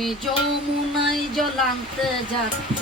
তুমি যমুনায় জ্বলান্তে যাচ্ছ,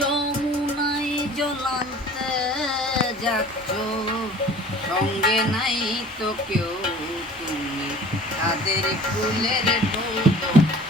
যমুনায় জ্বলান্তে যাচ্ছ। সঙ্গে নাই তো কেউ, তুমি তাদের ফুলের ঢোল,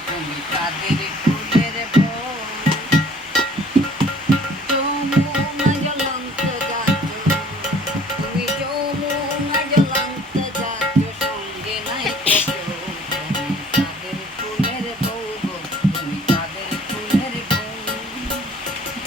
তুমি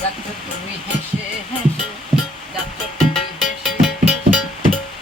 যাচ্ছ তুমি হেসে হেসে যাচ্ছ তুমি হেসে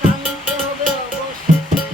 কানতে হবে অবশেষে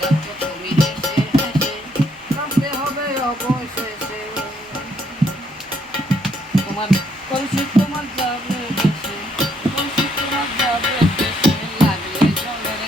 যাচ্ছ তুমি হেসে হেসে কানতে হবে অবশেষে। তোমার কলসি তোমার যাবে হেসে কলসি তোমার যাবে হেসে লাগলে জলের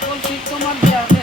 কলসি তোমার যাবে